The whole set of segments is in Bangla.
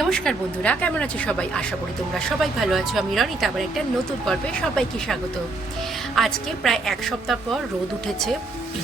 নমস্কার বন্ধুরা, কেমন আছো সবাই? আশা করি তোমরা সবাই ভালো আছো। আমি রনিতা, আবার একটা নতুন পর্বে সবাইকে স্বাগত। আজকে প্রায় এক সপ্তাহ পর রোদ উঠেছে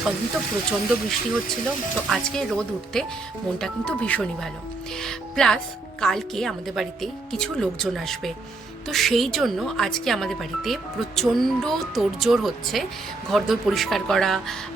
কদিন তো প্রচণ্ড বৃষ্টি হচ্ছিল, তো আজকে রোদ উঠতে মনটা কিন্তু ভীষণই ভালো। প্লাস কালকে আমাদের বাড়িতে কিছু লোকজন আসবে, তো সেই জন্য আজকে আমাদের বাড়িতে প্রচণ্ড তোড়জোড় হচ্ছে, ঘরদোর পরিষ্কার করা,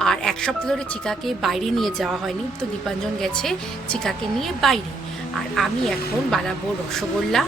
আর এক সপ্তাহ ধরে চিকাকে বাইরে নিয়ে যাওয়া হয়নি, তো দীপাঞ্জন গেছে চিকাকে নিয়ে বাইরে। আর আমি এখন বানাবো রসগোল্লা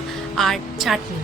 আর চাটনি।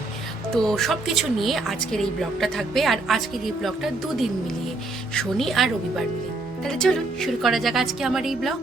তো সব কিছু নিয়ে আজকের এই ব্লগটা থাকবে আর আজকের এই ব্লগটা দুদিন মিলিয়ে, শনি আর রবিবার মিলিয়ে। তাহলে চলুন, শুরু করা যাক আজকে আমার এই ব্লগ।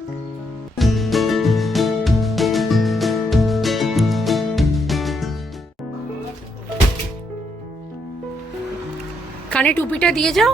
কানে টুপিটা দিয়ে যাও।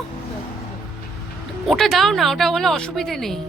ওটা দাও না, ওটা বলে অসুবিধে নেই।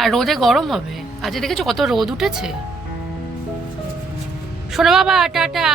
আর রোদে গরম হবে। আজকে দেখেছ কত রোদ উঠেছে? শোনো বাবা, টাটা।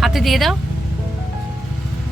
হাতে দিয়ে দাও।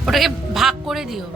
ওটাকে ভাগ করে দিও।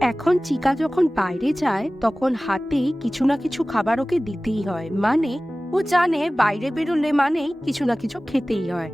এখন চিকা যখন বাইরে যায়, তখন হাতে কিছু না কিছু খাবার ওকে দিতেই হয়। মানে ও জানে বাইরে বেরোলে মানেই কিছু না কিছু খেতেই হয়।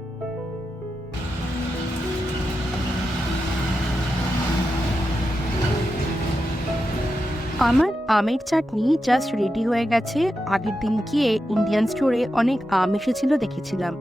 আমার আমের চাটনি জাস্ট রেডি হয়ে গেছে। আগের দিন গিয়ে ইন্ডিয়ান স্টোরে অনেক আম এসেছিল দেখেছিলাম।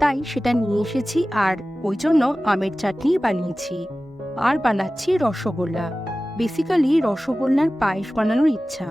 তাই সেটা নিয়ে এসেছি আর ওই জন্য আমের চাটনি বানিয়েছি। আর বানাচ্ছি রসগোল্লা। বেসিক্যালি রসগোল্লার পায়েস বানানোর ইচ্ছা।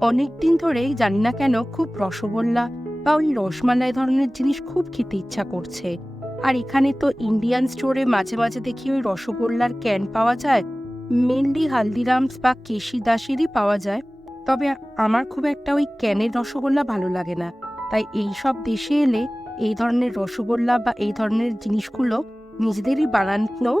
অনেক দিন ধরেই জানি না কেন খুব রসগোল্লা বা ওই রসমালাই ধরনের জিনিস খুব খেতে ইচ্ছা করছে। আর এখানে তো ইন্ডিয়ান স্টোরে মাঝে মাঝে দেখি ওই রসগোল্লার ক্যান পাওয়া যায়। মেনলি হালদিরামস বা কেশি দাসেরই পাওয়া যায়, তবে আমার খুব একটা ওই ক্যানের রসগোল্লা ভালো লাগে না। তাই এই সব দেশে এলে এই ধরনের রসগোল্লা বা এই ধরনের জিনিসগুলো নিজেদেরই বানানো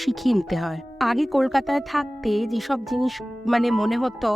শিখিয়ে নিতে হয়। আগে কলকাতায় থাকতে যেসব জিনিস মানে মনে হতো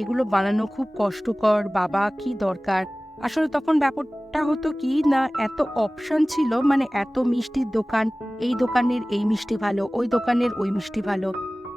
এগুলো বানানো খুব কষ্টকর, বাবা কি দরকার? আসলে তখন ব্যাপারটা হতো কি না, এত অপশন ছিল মানে এত মিষ্টির দোকান, এই দোকানের এই মিষ্টি ভালো, ওই দোকানের ওই মিষ্টি ভালো।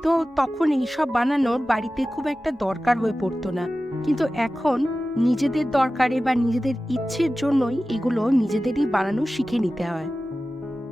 তো তখন এইসব বানানোর বাড়িতে খুব একটা দরকার হয়ে পড়তো না। কিন্তু এখন নিজেদের দরকারে বা নিজেদের ইচ্ছের জন্যই এগুলো নিজেদেরই বানানো শিখে নিতে হয়।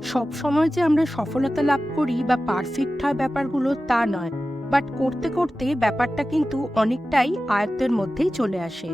সব সময় যে আমরা সফলতা লাভ করি বা পারফেক্ট হয় ব্যাপারগুলো তা নয় বাট করতে করতে ব্যাপারটা কিন্তু অনেকটাই আয়ত্তের মধ্যেই চলে আসে।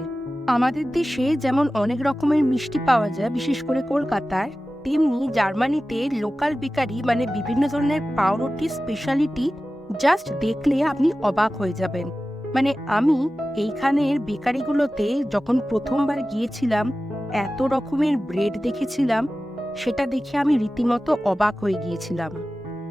আমাদের দেশে যেমন অনেক রকমের মিষ্টি পাওয়া যায়, বিশেষ করে কলকাতার তেমনি জার্মানিতে লোকাল বেকারি মানে বিভিন্ন ধরনের পাউরুটি স্পেশালিটি জাস্ট দেখলে আপনি অবাক হয়ে যাবেন। মানে আমি এইখানের বেকারিগুলোতে যখন প্রথমবার গিয়েছিলাম, এত রকমের ব্রেড দেখেছিলাম, সেটা দেখে আমি রীতিমতো অবাক হয়ে গিয়েছিলাম।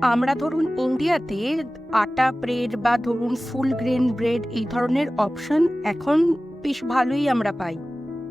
আমরা ধরুন ইন্ডিয়াতে আটা ব্রেড বা ধরুন ফুল গ্রেন ব্রেড এই ধরনের অপশন এখন বেশ ভালোই আমরা পাই।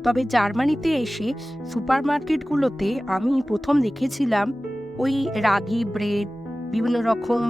তবে জার্মানিতে এসে সুপার মার্কেটগুলোতে আমি প্রথম দেখেছিলাম ওই রাগি ব্রেড বিভিন্ন রকম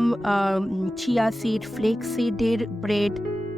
চিয়া সিড ফ্লেক্স সিডের ব্রেড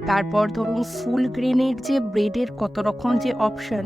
তারপর ধরুন ফুল গ্রেনের যে ব্রেডের কত রকম যে অপশন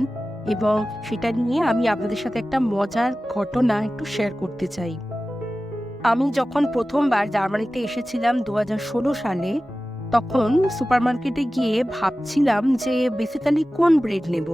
এবং সেটা নিয়ে আমি আপনাদের সাথে একটা মজার ঘটনা একটু শেয়ার করতে চাই। আমি যখন প্রথমবার জার্মানিতে এসেছিলাম দু হাজার ষোলো সালে, তখন সুপারমার্কেটে গিয়ে ভাবছিলাম যে বেসিক্যালি কোন ব্রেড নেব?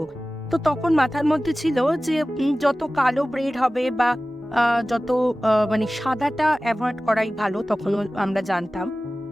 তো তখন মাথার মধ্যে ছিল যে যত কালো ব্রেড হবে বা যত মানে সাদাটা অ্যাভয়েড করাই ভালো তখন আমরা জানতাম।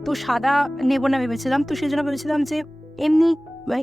তো সাদা নেব না ভেবেছিলাম, তো সেই জন্য ভেবেছিলাম যে এমনি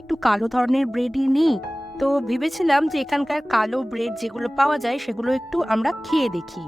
একটু কালো ধরনের ব্রেডই নিই। তো ভেবেছিলাম যে এখানকার কালো ব্রেড যেগুলো পাওয়া যায়, সেগুলো একটু আমরা খেয়ে দেখি।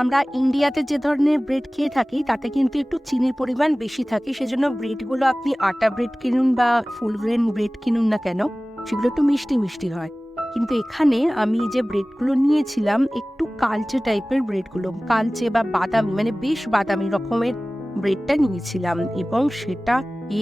আমরা ইন্ডিয়াতে যে ধরনের ব্রেড খেয়ে থাকি, তাতে কিন্তু একটু চিনির পরিমাণ বেশি থাকে, সেজন্য ব্রেডগুলো আপনি আটা ব্রেড কিনুন বা ফুল গ্রেন ব্রেড কিনুন না কেন, সেগুলো একটু মিষ্টি মিষ্টি হয়। কিন্তু এখানে আমি যে ব্রেডগুলো নিয়েছিলাম, একটু কালচে টাইপের ব্রেডগুলো কালচে বা বাদামি মানে বেশ বাদামি রকমের ব্রেডটা নিয়েছিলাম এবং সেটা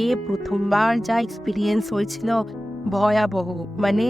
এ প্রথমবার যা এক্সপিরিয়েন্স হয়েছিল ভয়াবহ। মানে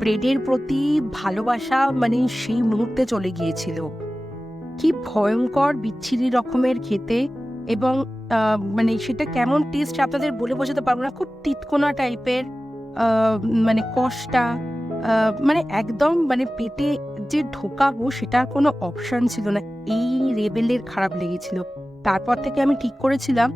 ব্রেডের প্রতি ভালোবাসা মানে সেই মুহূর্তে চলে গিয়েছিল। কি ভয়ঙ্কর, বিচ্ছিরি রকমের খেতে এবং মানে সেটা কেমন টেস্ট আপনাদের বলে বোঝাতে পারব না, খুব তিতকোনা টাইপের মানে কষ্টা মানে একদম মানে পেটে যে ঢোকাবো সেটার কোনো অপশন ছিল না। এই লেভেলের খারাপ লেগেছিল। তারপর থেকে আমি ঠিক করেছিলাম,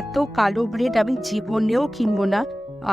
এত কালো ব্রেড আমি জীবনেও কিনবো না।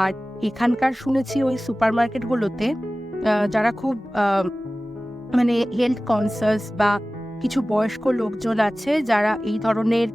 আর এখানকার শুনেছি ওই সুপার মার্কেটগুলোতে যারা খুব মানে হেলথ কনসাস বা কিছু বয়স্ক লোকজন আছে, যারা এই ধরনের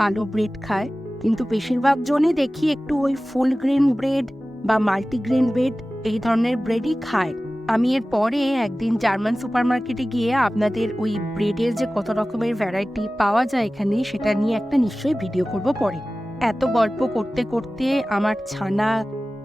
কালো ব্রেড খায়। কিন্তু বেশিরভাগ জনই দেখি একটু ওই ফুল গ্রেন ব্রেড বা মাল্টিগ্রেন ব্রেড এই ধরনের ব্রেডই খায়। আমি এর পরে একদিন জার্মান সুপার মার্কেটে গিয়ে আপনাদের ওই ব্রেডের যে কত রকমের ভ্যারাইটি পাওয়া যায় এখানে, সেটা নিয়ে একটা নিশ্চয়ই ভিডিও করব পরে। এত গল্প করতে করতে আমার ছানা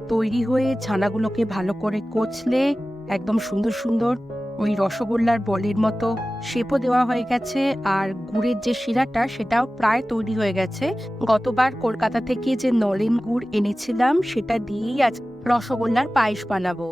তৈরি হয়ে ছানাগুলোকে ভালো করে কচলে, একদম সুন্দর সুন্দর ওই রসগোল্লার বলের মতো শেপও দেওয়া হয়ে গেছে আর গুড়ের যে শিরাটা, সেটাও প্রায় তৈরি হয়ে গেছে। গতবার কলকাতা থেকে যে নলেন গুড় এনেছিলাম, সেটা দিয়েই আজ রসগোল্লার পায়েস বানাবো।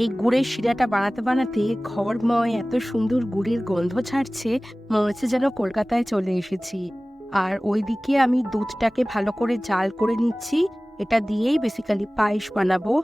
এই গুড়ের শিরাটা বানাতে বানাতে ঘরময় এত সুন্দর গুড়ের গন্ধ ছাড়ছে, মনে হচ্ছে যেন কলকাতায় চলে এসেছি। আর ওইদিকে আমি দুধটাকে ভালো করে জাল করে নিচ্ছি, এটা দিয়েই বেসিক্যালি পায়েস বানাবো।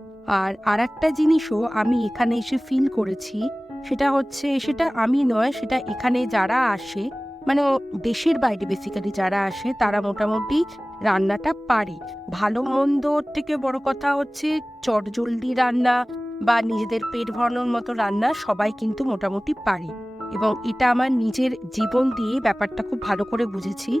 আর আর একটা জিনিসও আমি এখানে এসে ফিল করেছি, সেটা হচ্ছে, সেটা আমি নয়, সেটা এখানে যারা আসে মানে দেশের বাইরে বেসিক্যালি যারা আসে, তারা মোটামুটি রান্নাটা পারে। ভালো মন্দ থেকে বড় কথা হচ্ছে চটজলদি রান্না বা নিজেদের পেট ভরানোর মতো রান্না সবাই কিন্তু মোটামুটি পারে। এবং এটা আমার নিজের জীবন দিয়ে ব্যাপারটা খুব ভালো করে বুঝেছি।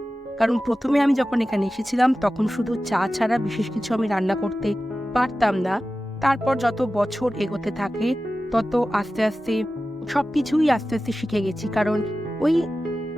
কারণ প্রথমে আমি যখন এখানে এসেছিলাম, তখন শুধু চা ছাড়া বিশেষ কিছু আমি রান্না করতে পারতাম না। তারপর যত বছর এগোতে থাকে, তত আস্তে আস্তে সব কিছুই আস্তে আস্তে শিখে গেছি। কারণ ওই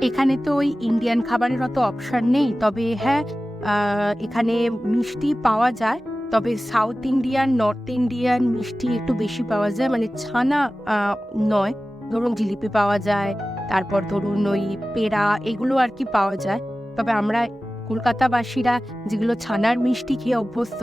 এখানে তো ওই ইন্ডিয়ান খাবারের অত অপশান নেই। তবে হ্যাঁ এখানে মিষ্টি পাওয়া যায়, তবে সাউথ ইন্ডিয়ান, নর্থ ইন্ডিয়ান মিষ্টি একটু বেশি পাওয়া যায় মানে ছানা নয়, ধরুন জিলিপি পাওয়া যায়, তারপর ধরুন ওই পেড়া, এগুলো আর কি পাওয়া যায়। তবে আমরা কলকাতাবাসীরা যেগুলো ছানার মিষ্টি খেয়ে অভ্যস্ত,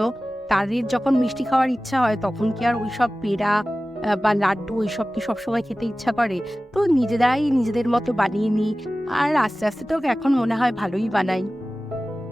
তাদের যখন মিষ্টি খাওয়ার ইচ্ছা হয়, তখন কি আর ওইসব পেড়া বা লাড্ডু ওইসব কি সবসময় খেতে ইচ্ছা করে? তো নিজেরাই নিজেদের মতো বানিয়ে নিই, আর আস্তে আস্তে তো এখন মনে হয় ভালোই বানাই।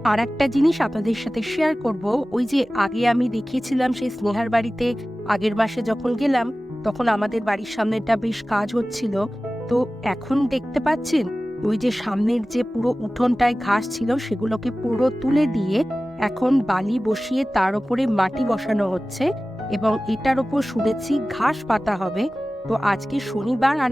আর একটা জিনিস আপনাদের সাথে শেয়ার করব, ওই যে আগে আমি দেখিয়েছিলাম সেই স্নেহার বাড়িতে, আগের মাসে যখন গেলাম, তখন আমাদের বাড়ির সামনেটা বেশ কাজ হচ্ছিল। তো এখন দেখতে পাচ্ছেন, ওই যে সামনের যে পুরো উঠোনটায় ঘাস ছিল, সেগুলোকে পুরো তুলে দিয়ে এখন বালি বসিয়ে তার উপরে মাটি বসানো হচ্ছে এবং এটার ওপর শুনেছি ঘাস পাতা হবে। তো আজকে শনিবার আর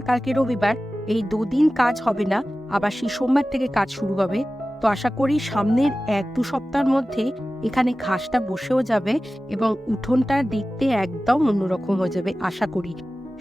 কালকে রবিবার, এই দুদিন কাজ হবে না, আবার সেই সোমবার থেকে কাজ শুরু হবে। তো আশা করি সামনের এক দু সপ্তাহের মধ্যে এখানে ঘাসটা বসেও যাবে এবং উঠোনটা দেখতে একদম অন্যরকম হয়ে যাবে, আশা করি।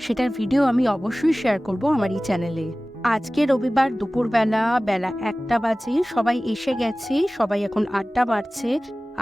সেটার ভিডিও আমি অবশ্যই শেয়ার করব আমার এই চ্যানেলে আজকে রবিবার দুপুরবেলা, বেলা একটা বাজে, সবাই এসে গেছে, সবাই এখন আড্ডা মারছে,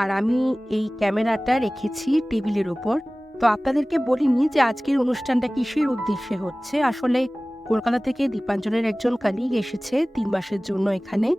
আর আমি এই ক্যামেরাটা রেখেছি টেবিলের ওপর তো আপনাদেরকে বলিনি যে আজকের অনুষ্ঠানটা কিসের উদ্দেশ্যে হচ্ছে? আসলে কলকাতা থেকে দীপাঞ্জনের একজন কালিগ এসেছে তিন মাসের জন্য এখানে।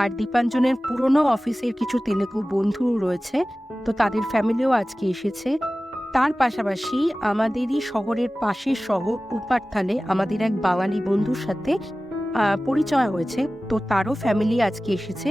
আর দীপাঞ্জনের পুরনো অফিসের কিছু তেলেগু বন্ধু রয়েছে, তো তাদের ফ্যামিলিও আজকে এসেছে। তার পাশাপাশি আমাদেরই শহরের পাশের শহর উপারথালে আমাদের এক বাঙালি বন্ধুর সাথে পরিচয় হয়েছে, তো তারও ফ্যামিলি আজকে এসেছে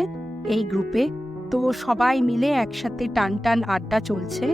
এই গ্রুপে। তো সবাই মিলে একসাথে টান টান আড্ডা চলছে,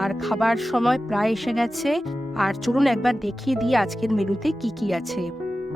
আর খাবার সময় প্রায় এসে গেছে। আর চলুন একবার দেখিয়ে দিই আজকের মেনুতে কি কি আছে।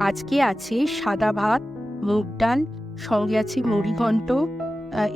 আজকে আছে সাদা ভাত, মুগ ডাল সঙ্গে আছে মুড়িঘণ্ট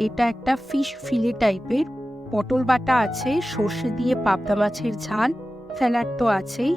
এটা একটা ফিশ ফিলে টাইপের পটল বাটা আছে, সর্ষে দিয়ে পাবদা মাছের ঝাল স্যালাড তো আছেই।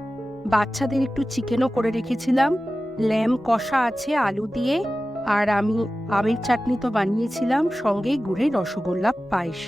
বাচ্চাদের একটু চিকেনও করে রেখেছিলাম। ল্যাম কষা আছে আলু দিয়ে, আর আমি আমের চাটনি তো বানিয়েছিলাম, সঙ্গে গুড়ে রসগোল্লা পায়েস।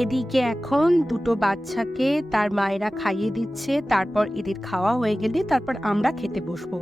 এদিকে এখন দুটো বাচ্চাকে তার মায়েরা খাইয়ে দিচ্ছে, তারপর এদের খাওয়া হয়ে গেলে তারপর আমরা খেতে বসবো।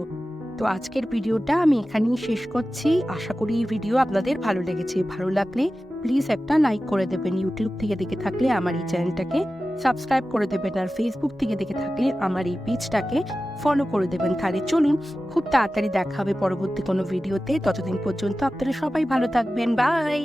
তো আজকের ভিডিওটা আমি এখানেই শেষ করছি। আশা করি এই ভিডিও আপনাদের ভালো লেগেছে। ভালো লাগলে প্লিজ একটা লাইক করে দেবেন। ইউটিউব থেকে দেখে থাকলে আমার এই চ্যানেলটাকে সাবস্ক্রাইব করে দেবেন। আর ফেসবুক থেকে দেখে থাকলে আমার এই পেজটাকে ফলো করে দেবেন। তাহলে চলুন খুব তাড়াতাড়ি দেখা হবে পরবর্তী কোনো ভিডিওতে। ততদিন পর্যন্ত আপনারা সবাই ভালো থাকবেন। বাই